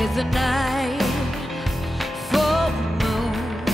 is a night full moon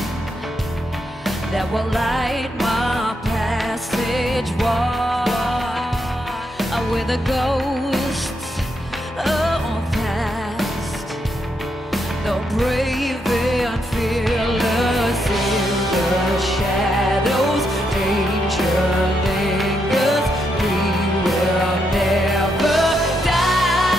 that will light my passage wall uh, where the ghosts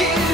you.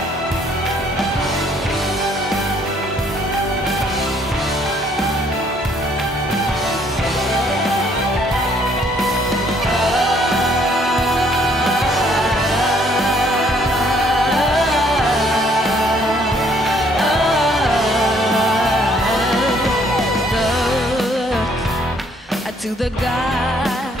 To the God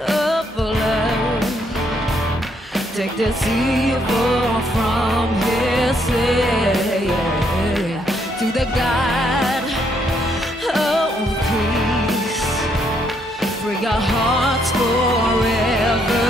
of love. Take this evil from his sin. To the God of peace. Free our hearts forever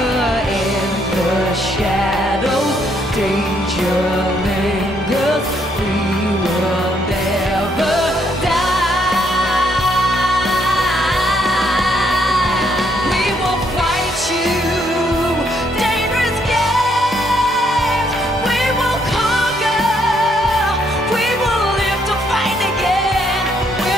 in the shadows. Danger